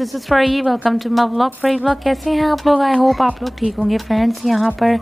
This is for you welcome to my blog free blog कैसे हैं आप लोग? आई होप आप लोग ठीक होंगे फ्रेंड्स यहाँ पर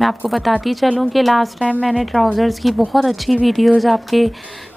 मैं आपको बताती चलूँ कि लास्ट टाइम मैंने ट्राउज़र्स की बहुत अच्छी वीडियोज़ आपके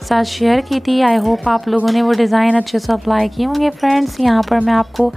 साथ शेयर की थी. आई होप आप लोगों ने वो डिज़ाइन अच्छे से अप्लाई किए होंगे फ्रेंड्स यहाँ पर मैं आपको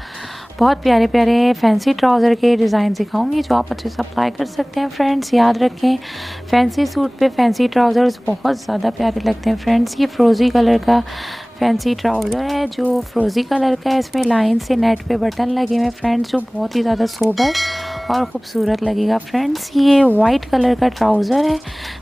बहुत प्यारे प्यारे फैंसी ट्राउज़र के डिज़ाइन दिखाऊँगी जो आप अच्छे से अप्लाई कर सकते हैं फ्रेंड्स याद रखें फैंसी सूट पे फैंसी ट्राउज़र्स बहुत ज़्यादा प्यारे लगते हैं फ्रेंड्स ये फ्रोज़ी कलर का फैंसी ट्राउज़र है, जो फ्रोज़ी कलर का है। इसमें लाइन से नेट पे बटन लगे हुए फ्रेंड्स जो बहुत ही ज़्यादा सोबर और ख़ूबसूरत लगेगा। फ्रेंड्स, ये वाइट कलर का ट्राउज़र है,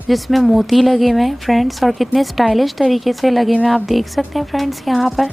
जिसमें मोती लगे हुए हैं। फ्रेंड्स, और कितने स्टाइलिश तरीके से लगे हुए हैं, आप देख सकते हैं। फ्रेंड्स, यहाँ पर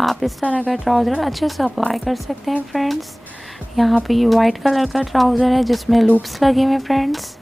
आप इस तरह का ट्राउज़र अच्छे से अप्लाई कर सकते हैं। फ्रेंड्स, यहाँ पे ये वाइट कलर का ट्राउज़र है, जिसमें लूप्स लगे हुए हैं। फ्रेंड्स,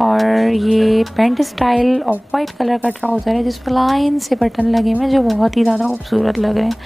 और ये pant style off white colour का ट्राउज़र है जिस पर लाइन से बटन लगे हुए हैं, जो बहुत ही ज़्यादा खूबसूरत लग रहे हैं।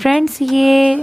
फ्रेंड्स, ये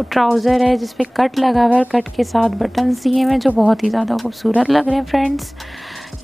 ट्राउज़र है जिस पर कट लगा हुआ है कट के साथ बटन दिए हुए हैं जो बहुत ही ज़्यादा खूबसूरत लग रहे हैं फ्रेंड्स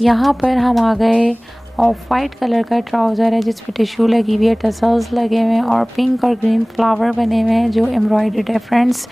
यहाँ पर हम आ गए। ऑफ़ वाइट कलर का ट्राउज़र है जिस पर टिशू लगी हुई है टसल्स लगे हुए हैं और पिंक और ग्रीन फ्लावर बने हुए हैं जो एम्ब्रॉयड है फ्रेंड्स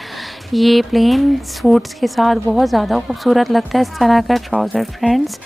ये प्लेन सूट्स के साथ बहुत ज़्यादा खूबसूरत लगता है इस तरह का ट्राउज़र फ्रेंड्स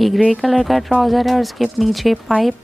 ये ग्रे कलर का ट्राउज़र है और उसके नीचे पाइप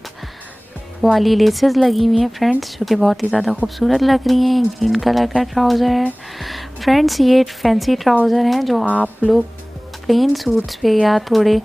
वाली लेसेस लगी हुई हैं फ्रेंड्स जो कि बहुत ही ज़्यादा खूबसूरत लग रही हैं। ग्रीन कलर का ट्राउज़र है। फ्रेंड्स ये फैंसी ट्राउज़र हैं जो आप लोग प्लेन सूट्स पे या थोड़े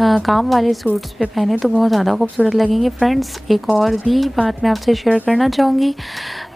आ, काम वाले सूट्स पे पहने तो बहुत ज़्यादा खूबसूरत लगेंगे। फ्रेंड्स एक और भी बात मैं आपसे शेयर करना चाहूँगी।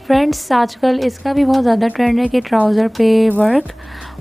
फ्रेंड्स आजकल इसका भी बहुत ज़्यादा ट्रेंड है कि ट्राउज़र पे वर्क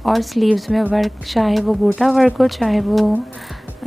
और स्लीव्स में वर्क चाहे वो गोटा वर्क हो चाहे वो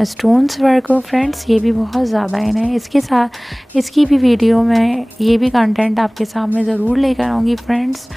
स्टोन्स वर्क हो फ्रेंड्स ये भी बहुत ज़्यादा इन है इसके साथ इसकी भी वीडियो में ये भी कंटेंट आपके सामने ज़रूर लेकर आऊँगी फ्रेंड्स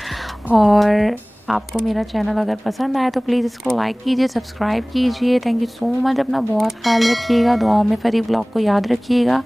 और आपको मेरा चैनल अगर पसंद आए तो प्लीज़ इसको लाइक कीजिए सब्सक्राइब कीजिए। थैंक यू सो मच अपना बहुत ख्याल रखिएगा। दुआओं में फरी ब्लॉग को याद रखिएगा।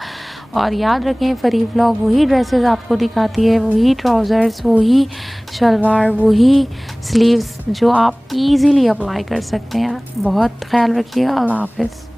और याद रखें, फरी ब्लॉग वही ड्रेसेस आपको दिखाती है, वही ट्राउज़र्स वही शलवार वही स्लीव्स जो आप इजीली अप्लाई कर सकते हैं। बहुत ख्याल रखिएगा। अल्लाह हाफिज़।